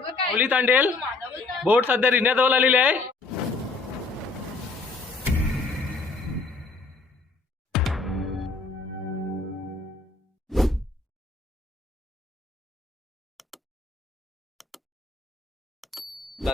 माऊली तांडेल बोट सध्या रिन्याजवळ आलेली आहे.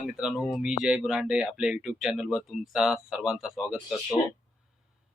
मित्रांनो मी जय बुरांडे आपल्या यूट्यूब चॅनलवर तुमचा सर्वांचा स्वागत करतो.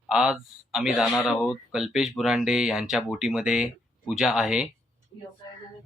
आज आम्ही जाणार आहोत कल्पेश बुरांडे यांच्या बोटीमध्ये पूजा आहे.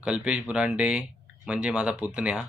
कल्पेश बुरांडे म्हणजे माझा पुतण्या.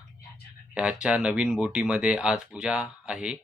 ह्याच्या नवीन बोटीमध्ये आज पूजा आहे.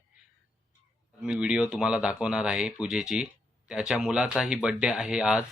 मी व्हिडिओ तुम्हाला दाखवणार आहे पूजेची. त्याच्या मुलाचाही बड्डे आहे आज.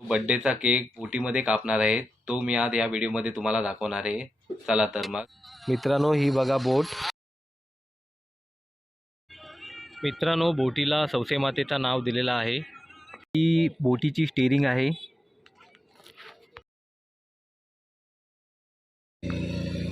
बड्डेचा केक बोटीमध्ये कापणार आहे. तो मी आज या व्हिडिओमध्ये तुम्हाला दाखवणार आहे. चला तर मग. मित्रांनो ही बघा बोट. मित्रांनो बोटीला सौसे मातेचं नाव दिलेलं आहे. ही बोटीची स्टेरिंग आहे.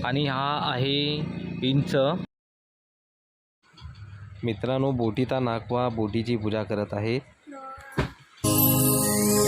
आणि हा आहे इंच. मित्रांनो बोटीचा नाकवा बोटीची पूजा करत आहे.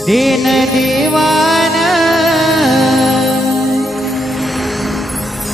दीन दिवान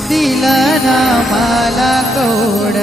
दिला ना मला कोड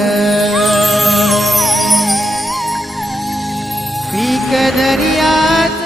पीक दर्याच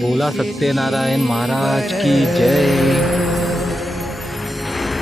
बोला सत्यनारायण महाराज की जय।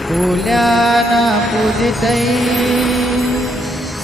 फुल्याना पूजितै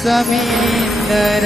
समींदर।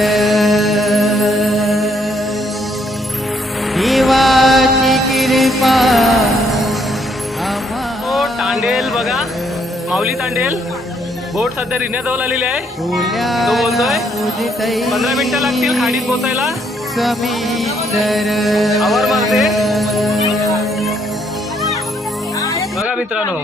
देवाची कृपा हो तांडेल बघा माऊली तांडेल बोट सध्या रिन्याजवळ आलेली आहे. तो बोलतोय? पूजितै पंधरा मिनिटं लागतील खाडीत पोचायला समींदर. बघा मित्रांनो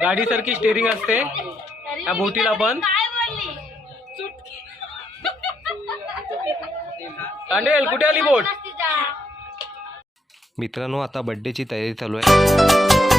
गाडीसारखी स्टेरिंग असते. या बोटीला पण. तांडेल कुठे आली बोट? मित्रांनो आता बड्डेची तयारी चालू आहे.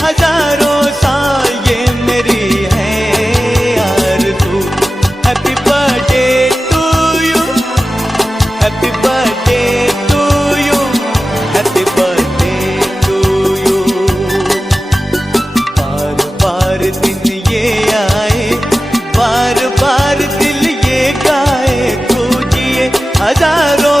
हजारों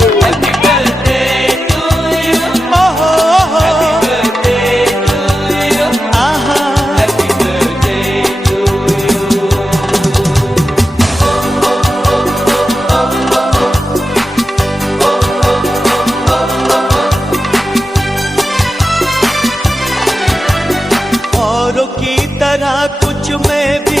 की तरह कुछ मैं भी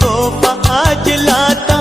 तो आज लाता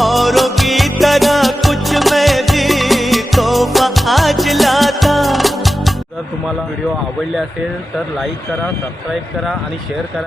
औरों की तरह कुछ मैं भी तो आज लाता जर तुम्हाला व्हिडिओ आवडले असेल तर लाईक करा सबस्क्राईब करा आणि शेअर करा.